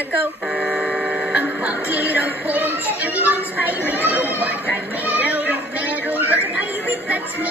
I'm a of bolts, everything's pirate robot. I'm made out of metal, but pirate, that's me.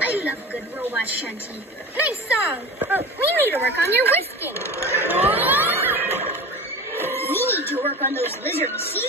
I love good robot shanty. Nice song. But we need to work on your whisking. We need to work on those lizard sea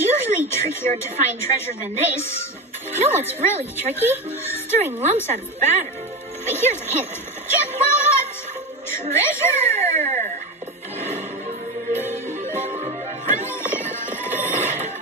It's usually trickier to find treasure than this. You know what's really tricky? Stirring lumps out of batter. But here's a hint. Jackpot! Treasure!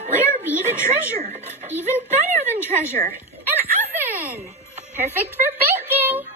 Where be the treasure? Even better than treasure. An oven. Perfect for baking.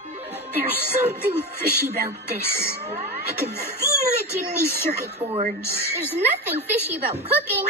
There's something fishy about this. I can feel it in these circuit boards. There's nothing fishy about cooking.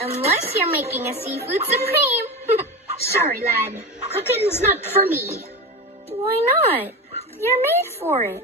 Unless you're making a seafood supreme. Sorry, lad. Cooking's not for me. Why not? You're made for it.